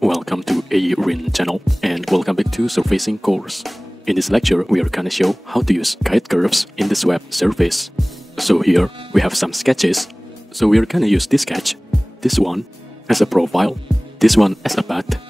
Welcome to AER Int channel and welcome back to Surfacing course. In this lecture, we are gonna show how to use guide curves in the web surface. So here, we have some sketches. So we are gonna use this sketch, this one, as a profile, this one as a path,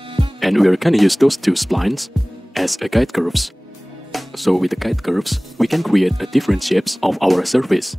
and we are gonna use those two splines as a guide curves. So with the guide curves, we can create a different shapes of our surface.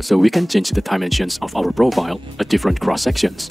So we can change the dimensions of our profile at different cross sections.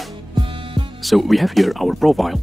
So we have here our profile.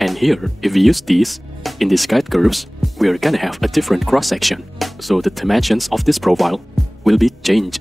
And here, if we use these, in these guide curves, we are gonna have a different cross section. So the dimensions of this profile will be changed.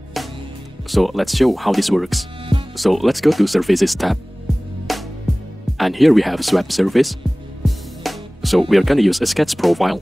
So let's show how this works. So let's go to Surfaces tab. And here we have Swept Surface. So we are gonna use a sketch profile.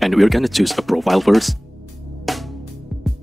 And we're gonna choose a profile first.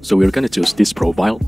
So we're gonna choose this profile.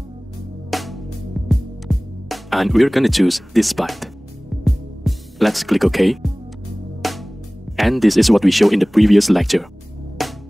And we're gonna choose this path. Let's click OK. And this is what we show in the previous lecture.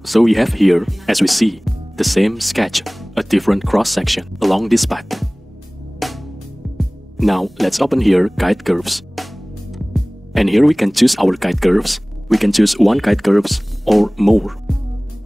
So we have here, as we see, the same sketch, a different cross-section along this path. Now let's open here Guide Curves. And here we can choose our guide curves. We can choose one guide curves or more.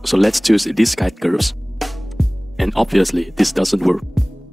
So let's choose these guide curves. And obviously this doesn't work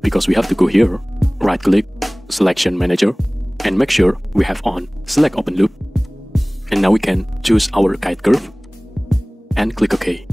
because we have to go here, right click, selection manager, and make sure we have on select open loop. And now we can choose our guide curve and click OK.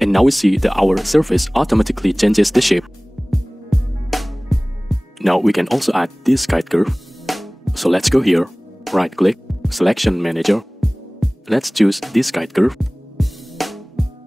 And now we see that our surface automatically changes the shape. Now we can also add this guide curve. So let's go here, right click, selection manager. Let's choose this guide curve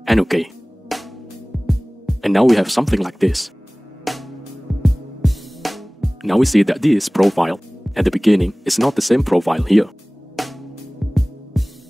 and OK. And now we have something like this. Now we see that this profile at the beginning is not the same profile here.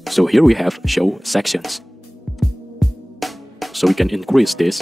So here we have show sections. So we can increase this.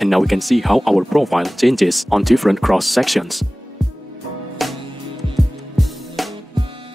And now we can see how our profile changes on different cross sections.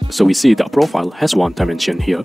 So we see that profile has one dimension here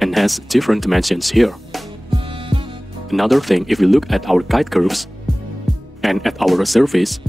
and has different dimensions here. Another thing, if we look at our guide curves, and at our surface,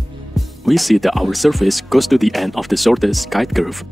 we see that our surface goes to the end of the shortest guide curve.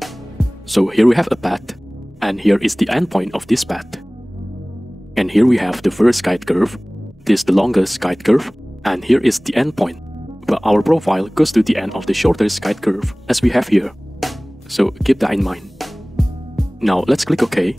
So here we have a path, and here is the endpoint of this path. And here we have the first guide curve, this is the longest guide curve, and here is the endpoint. But our profile goes to the end of the shortest guide curve, as we have here. So keep that in mind. Now let's click OK.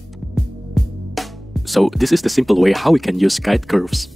So this is the simple way how we can use guide curves.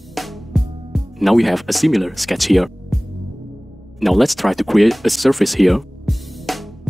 Now we have a similar sketch here. Now let's try to create a surface here.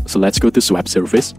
So let's go to Swept Surface.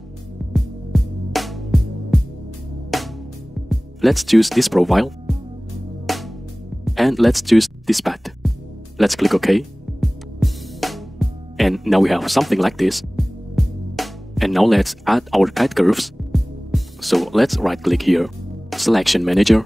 Let's choose this profile. And let's choose this path. Let's click OK. And now we have something like this. And now let's add our guide curves. So let's right click here, Selection Manager.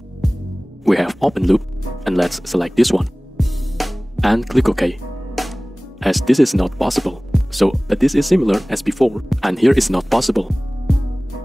We have Open Loop and let's select this one. And click OK as this is not possible. So, but this is similar as before, and here is not possible.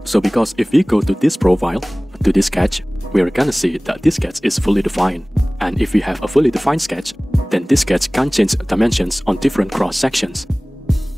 So because if we go to this profile, to this sketch, we're gonna see that this sketch is fully defined. And if we have a fully defined sketch, then this sketch can change dimensions on different cross sections.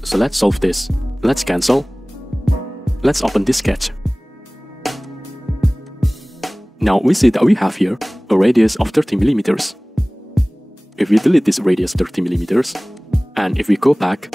So let's solve this. Let's cancel. Let's open this sketch. Now we see that we have here a radius of 30 millimeters. If we delete this radius 30 millimeters, and if we go back,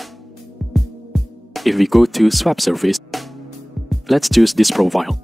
if we go to Swept Surface, let's choose this profile.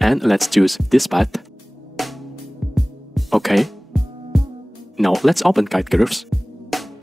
And let's choose this path. Okay. Now let's open Guide Curves.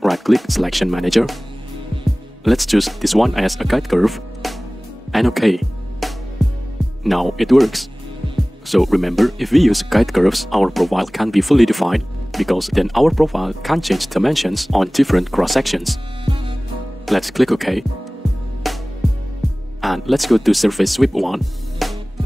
Right click Selection Manager. Let's choose this one as a guide curve. And okay. Now it works. So remember, if we use guide curves, our profile can't be fully defined because then our profile can change dimensions on different cross-sections. Let's click OK. And let's go to Surface Sweep 1.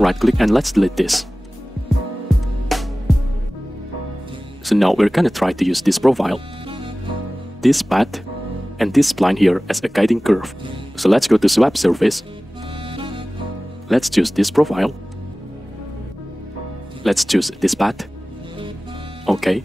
Right click and let's delete this. So now we're gonna try to use this profile, this path, and this spline here as a guiding curve. So let's go to Swept Surface. Let's choose this profile. Let's choose this path. Okay.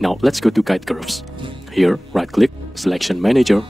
Now let's go to guide curves. Here, right click, selection manager,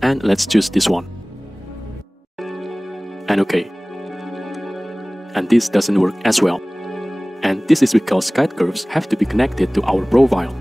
And let's choose this one. And okay. And this doesn't work as well. And this is because guide curves have to be connected to our profile.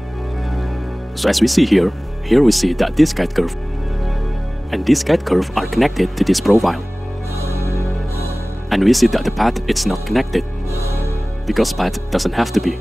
So as we see here, here we see that this guide curve and this guide curve are connected to this profile. And we see that the path is not connected, because path doesn't have to be.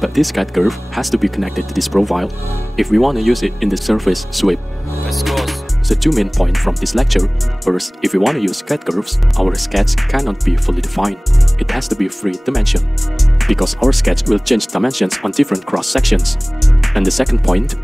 But this guide curve has to be connected to this profile if we want to use it in the surface sweep. The two main points from this lecture. First, if we want to use guide curves, our sketch cannot be fully defined. It has to be free dimension, because our sketch will change dimensions on different cross sections. And the second point,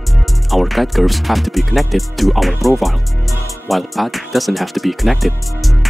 our guide curves have to be connected to our profile, while path doesn't have to be connected.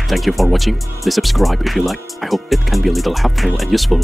Thank you for watching, please subscribe if you like, I hope it can be a little helpful and useful.